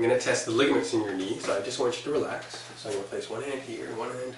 I'm going to test the ligaments in your knee, so I just want you to relax. So I'm going to place one hand here and one hand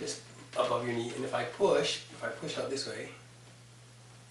just above your knee. And if I push, if I push out this way,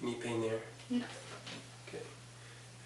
any pain there? No. Okay.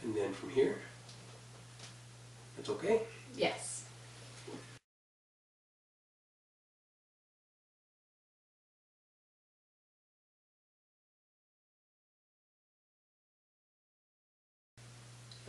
And then from here, it's okay? Yes.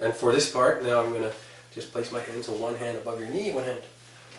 And for this part, now I'm going to just place my hands on one hand above your knee, one hand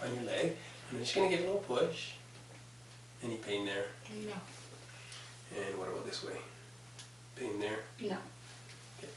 on your leg. I'm just going to give a little push. Any pain there? No. And what about this way? Pain there? No. Okay.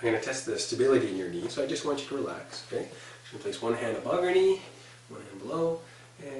I'm going to test the stability in your knee, so I just want you to relax, okay? Just going to place one hand above your knee, one hand below,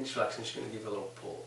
and just relax. I'm just going to give a little pull.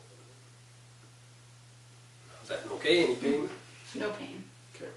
Is that okay? Any pain? No pain. Okay.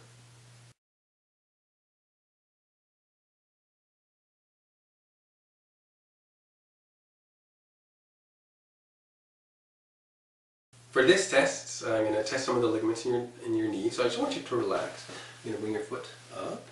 For this test, I'm going to test some of the ligaments in your, in your knee. So I just want you to relax. You're going to bring your foot up,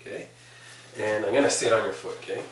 okay? And I'm going to sit on your foot, okay?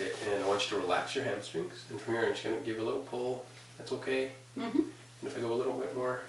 Okay, and I want you to relax your hamstrings. And from here, I'm just going to give a little pull. That's okay. Mm-hmm. And if I go a little bit more.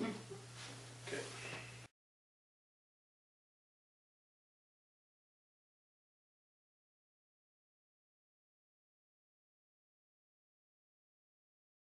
Okay.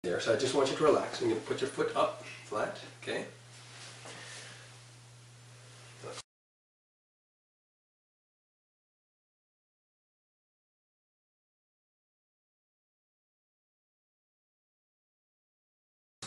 There, so I just want you to relax. I'm going to put your foot up flat, okay?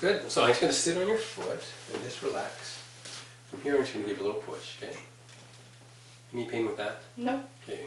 Good. So I'm just going to sit on your foot and just relax. From here, I'm just going to give a little push, okay? Any pain with that? No. Okay.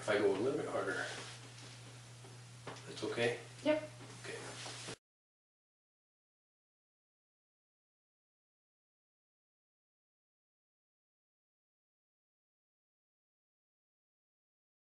If I go a little bit harder, that's okay? Yep. Okay.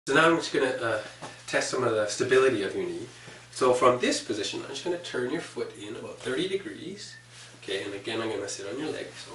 So now I'm just going to uh, test some of the stability of your knee. So from this position, I'm just going to turn your foot in about 30 degrees. Okay, and again, I'm going to sit on your leg. So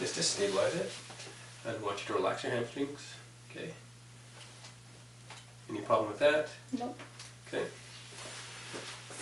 just to stabilize it. And I want you to relax your hamstrings. Okay. Any problem with that? Nope. Okay.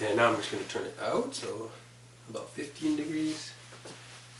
And now I'm just going to turn it out, so about 15 degrees.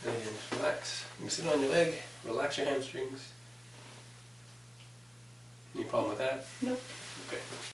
And again, just relax. You can sit on your leg, relax your hamstrings. Any problem with that? Nope. Okay.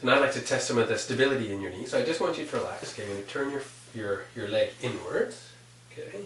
So now I'd like to test some of the stability in your knee. So I just want you to relax. Okay, I'm going to turn your your your leg inwards. Okay.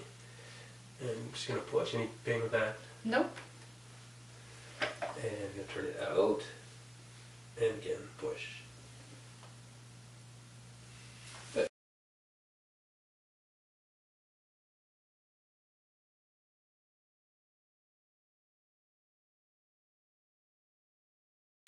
And I'm just going to push. Any pain with that? Nope. And I'm going to turn it out. And again, push.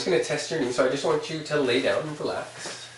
Going to test your knee, so I just want you to lay down and relax.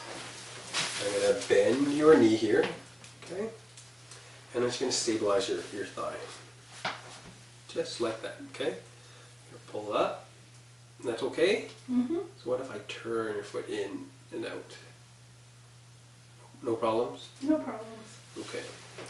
I'm going to bend your knee here, okay? And I'm just going to stabilize your, your thigh. Just like that, okay? Pull up. That's okay? Mm-hmm. So what if I turn your foot in and out? No problems? No problems. Okay.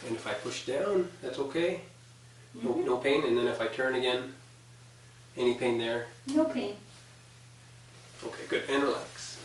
And if I push down, that's okay? No, Mhm. no pain? And then if I turn again, any pain there? No pain. Okay, good. And relax.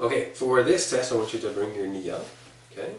Okay, for this test, I want you to bring your knee up. Okay?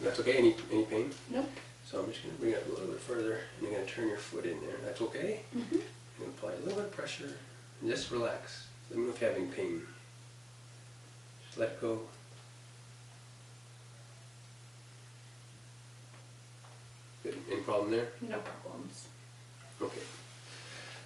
That's okay? Any, any pain? Nope. So I'm just going to bring it up a little bit further, and you're going to turn your foot in there. That's okay? Mm-hmm. And apply a little bit of pressure, and just relax. Let me know if you're having pain. Just let go. problem there? No problems. Okay.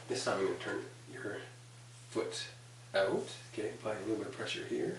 This time I'm going to turn your foot out. Okay, apply a little bit of pressure here.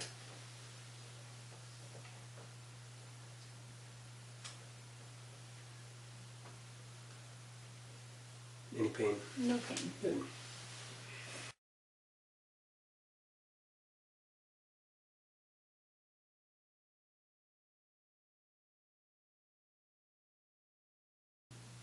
Any pain? No pain. Good.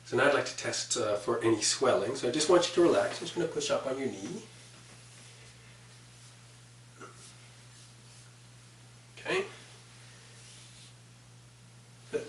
So now I'd like to test uh, for any swelling. So I just want you to relax. I'm just going to push up on your knee. Okay. Good.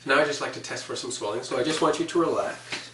So now I just like to test for some swelling. So I just want you to relax.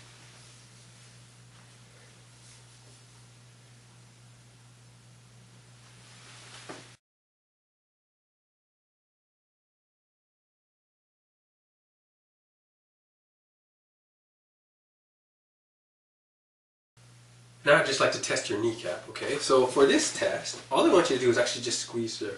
Now I'd just like to test your kneecap, okay? So for this test, all I want you to do is actually just squeeze your,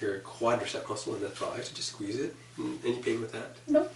your quadricep muscle in the thigh, so just squeeze it. Any pain with that? Nope.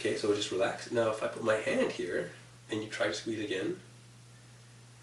Okay, so just relax. Now if I put my hand here and you try to squeeze again,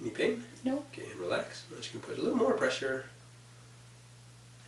any pain? No. Okay, and relax. Now you can put a little more pressure.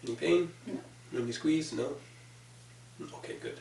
Any pain? No. Let me squeeze? No? Okay, good.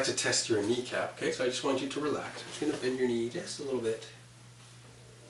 Like to test your kneecap, okay? So I just want you to relax. I'm just going to bend your knee just a little bit.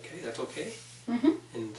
Okay, that's okay? Mm-hmm. And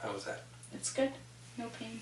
how was that? It's good. No pain.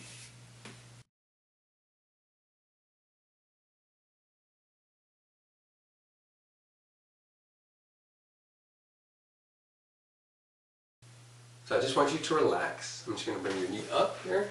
So I just want you to relax. I'm just going to bring your knee up here,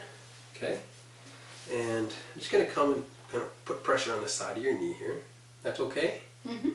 okay? And I'm just going to come and kind of put pressure on the side of your knee here. That's okay? Mm-hmm.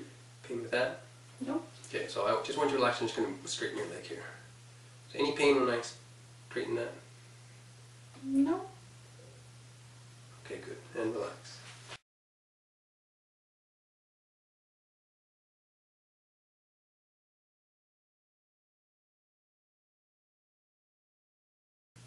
Pain with that? Nope. Okay, so I just want you to relax. I'm just going to straighten your leg here. So any pain when I straighten that? No. Okay, good. And relax.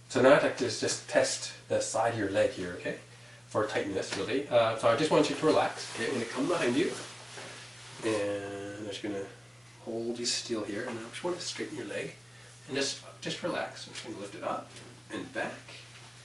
So now I'd like to just test the side of your leg here, okay? For tightness, really. Uh, so I just want you to relax. Okay, I'm going to come behind you. And I'm just going to hold you still here. And I just want to straighten your leg. And just, just relax. I'm just going to lift it up and back.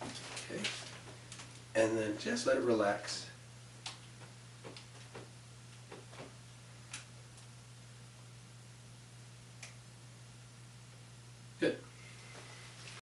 Okay. And then just let it relax